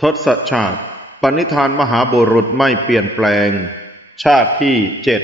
ทศชาติ ปณิธานมหาบุรุษไม่เปลี่ยนแปลง ชาติที่เจ็ด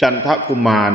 จันทกุมาร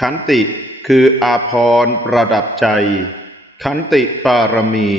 ขันติคืออาพรประดับใจ ขันติปารมี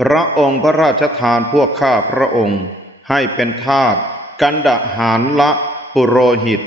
พระองค์พระราชทานพวกข้าพระองค์ ให้เป็นทาสกันดะหารละปุโรหิต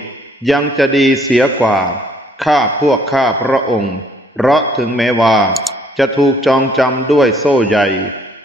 ยังจะดีเสียกว่า ข้าพวกข้าพระองค์ เพราะถึงแม้ว่า จะถูกจองจำด้วยโซ่ใหญ่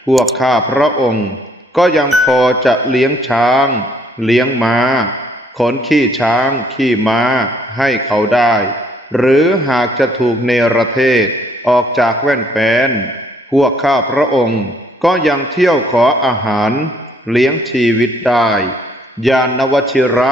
พวกข้าพระองค์ ก็ยังพอจะเลี้ยงช้าง เลี้ยงม้า ขนขี้ช้าง ขี้ม้า ให้เขาได้ หรือหากจะถูกเนรเทศออกจากแว่นแปนพวกข้าพระองค์ ก็ยังเที่ยวขออาหาร เลี้ยงชีวิตได้ ยานวชิระ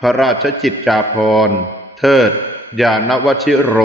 พระราชจิตจาภรณ์เทิดยานวชิโร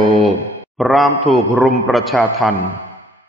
พรามถูกรุมประชาทัน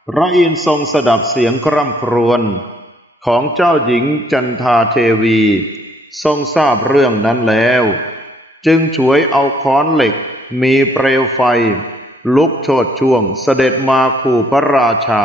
พระอินทรงสดับเสียงคร่ำครวญ ของเจ้าหญิงจันทาเทวี ทรงทราบเรื่องนั้นแล้ว จึงฉวยเอาค้อนเหล็กมีเปลวไฟ ลุกโชดช่วงเสด็จมาขู่พระราชา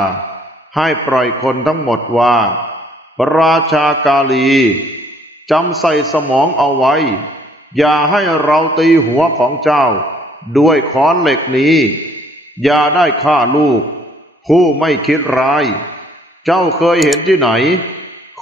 ให้ปล่อยคนทั้งหมดว่า พระราชากาลีจำใส่สมองเอาไว้ อย่าให้เราตีหัวของเจ้า ด้วยค้อนเหล็กนี้ อย่าได้ฆ่าลูก ผู้ไม่คิดร้าย เจ้าเคยเห็นที่ไหน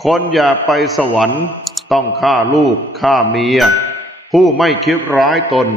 คนอย่าไปสวรรค์ ต้องฆ่าลูกฆ่าเมีย ผู้ไม่คิดร้ายตน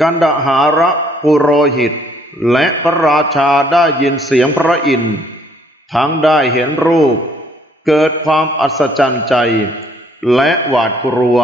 กันดหาระปุโรหิต และพระราชาได้ยินเสียงพระอินทร์ทั้งได้เห็นรูป เกิดความอัศจรรย์ใจ และหวาดกลัว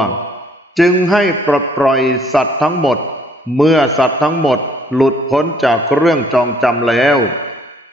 จึงให้ปลดปล่อยสัตว์ทั้งหมด เมื่อสัตว์ทั้งหมดหลุดพ้นจากเรื่องจองจำแล้ว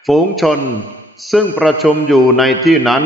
ฝูงชน ซึ่งประชุมอยู่ในที่นั้น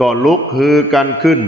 ก็ลุกฮือกันขึ้น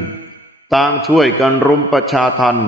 ต่างช่วยกันรุมประชาทัน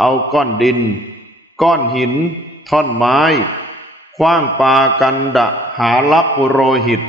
เอาก้อนดิน ก้อนหิน ท่อนไม้ คว้างปากันดะหาลับปุโรหิต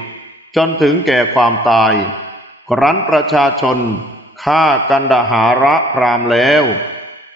จนถึงแก่ความตาย ครั้นประชาชนฆ่ากันดหาระพรามแล้ว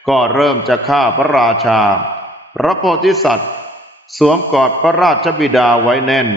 ก็เริ่มจะฆ่าพระราชา พระโพธิสัตว์ สวมกอดพระราชบิดาไว้แน่น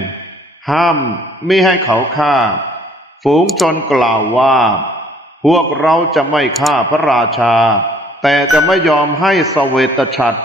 ห้ามไม่ให้เขาฆ่า ฝูงชนกล่าวว่า พวกเราจะไม่ฆ่าพระราชา แต่จะไม่ยอมให้สเวตฉัตร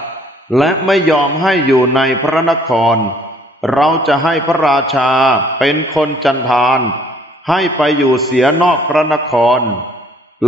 และไม่ยอมให้อยู่ในพระนคร เราจะให้พระราชาเป็นคนจันทานให้ไปอยู่เสียนอกพระนคร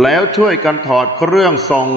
แล้วช่วยกันถอดเครื่องทรง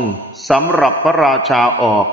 สำหรับพระราชาออก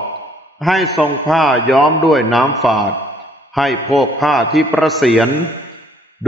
ให้ทรงผ้าย้อมด้วยน้ำฝาด ให้โพกผ้าที่ประเสียน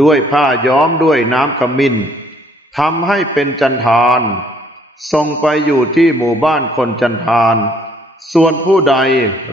ด้วยผ้าย้อมด้วยน้ำขมิ้นทำให้เป็นจันทานทรงไปอยู่ที่หมู่บ้านคนจันทาน ส่วนผู้ใด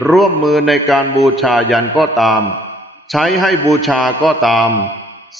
ร่วมมือในการบูชายันก็ตาม ใช้ให้บูชาก็ตาม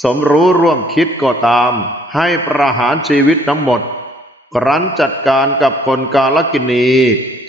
สมรู้ร่วมคิดก็ตาม ให้ประหารชีวิตทั้งหมดครั้นจัดการกับคนกาลกินี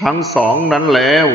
ทั้งสองนั้นแล้ว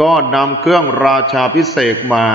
ก็นำเครื่องราชาพิเศษมา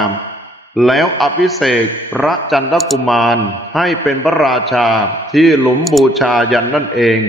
แล้วอภิเษกพระจันทกุมารให้เป็นพระราชาที่หลุมบูชายันนั่นเอง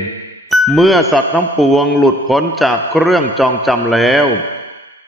เมื่อสัตว์ทั้งปวงหลุดพ้นจากเครื่องจองจำแล้ว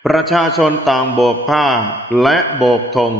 ประชาชนต่างโบกผ้าและโบกธง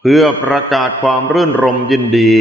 เพื่อประกาศความรื่นรมยินดี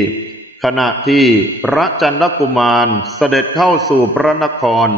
ขณะที่พระจันทกุมารเสด็จเข้าสู่พระนคร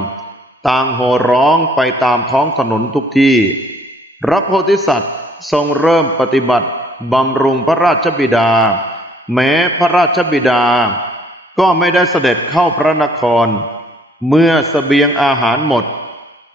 ต่างโห่ร้องไปตามท้องถนนทุกที่ พระโพธิสัตว์ทรงเริ่มปฏิบัติบำรุงพระราชบิดา แม้พระราชบิดา ก็ไม่ได้เสด็จเข้าพระนคร เมื่อสเสบียงอาหารหมด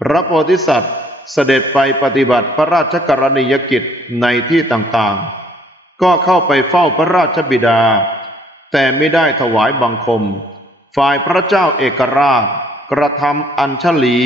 พระโพธิสัตว์เสด็จไปปฏิบัติพระราชกรณียกิจในที่ต่างๆ ก็เข้าไปเฝ้าพระราชบิดา แต่ไม่ได้ถวายบังคม ฝ่ายพระเจ้าเอกราชกระทำอัญชลี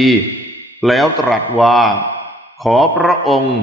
แล้วตรัสว่า ขอพระองค์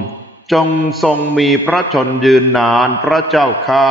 จงทรงมีพระชนยืนนานพระเจ้าข้า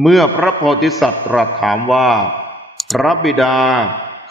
เมื่อพระโพธิสัตว์ตรัสถามว่า พระบิดา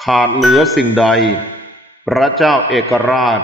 ขาดเหลือสิ่งใด พระเจ้าเอกราช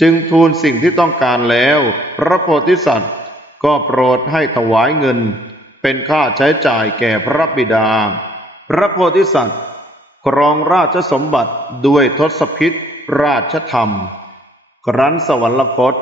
จึงทูลสิ่งที่ต้องการแล้ว พระโพธิสัตว์ก็โปรดให้ถวายเงิน เป็นค่าใช้จ่ายแก่พระบิดา พระโพธิสัตว์ครองราชสมบัติด้วยทศพิษราชธรรม ครั้นสวรรคต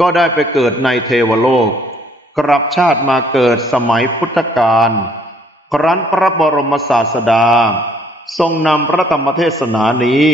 ก็ได้ไปเกิดในเทวโลก กลับชาติมาเกิดสมัยพุทธกาลครั้นพระบรมศาสดา ทรงนำพระธรรมเทศนานี้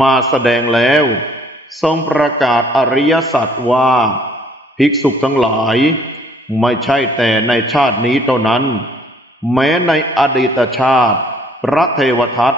มาแสดงแล้ว ทรงประกาศอริยสัจว่า ภิกษุทั้งหลาย ไม่ใช่แต่ในชาตินี้เท่านั้น แม้ในอดีตชาติ พระเทวทัต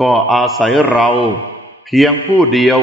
ก็อาศัยเรา เพียงผู้เดียว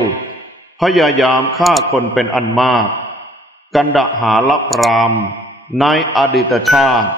พยายามฆ่าคนเป็นอันมาก กันดหาลพรามในอดีตชาติ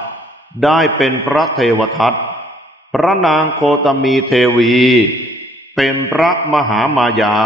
ได้เป็นพระเทวทัตพระนางโคตมีเทวี เป็นพระมหามายา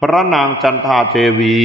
พระนางจันทาเทวี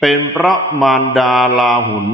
เป็นพระมารดาลาหุน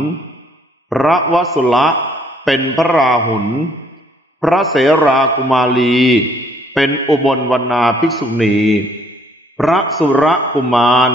พระวสุละเป็นพระราหุน พระเสรากุมาลี เป็นอุบลวรรณาภิกษุณี พระสุรกุมาร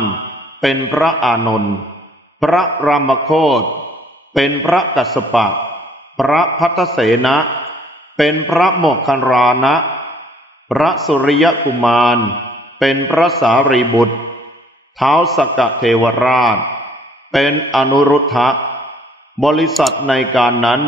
เป็นพระอานนท์พระรามโคตเป็นพระกัสปะ พระพัทเสนะ เป็นพระโมคคันรานะ พระสุริยกุมาร เป็นพระสารีบุตร เท้าสกเทวราช เป็นอนุรุทธะ บริษัทในการนั้น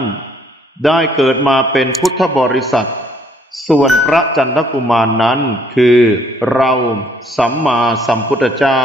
ได้เกิดมาเป็นพุทธบริษัท ส่วนพระจันทกุมารนนั้นคือเราสัมมาสัมพุทธเจ้า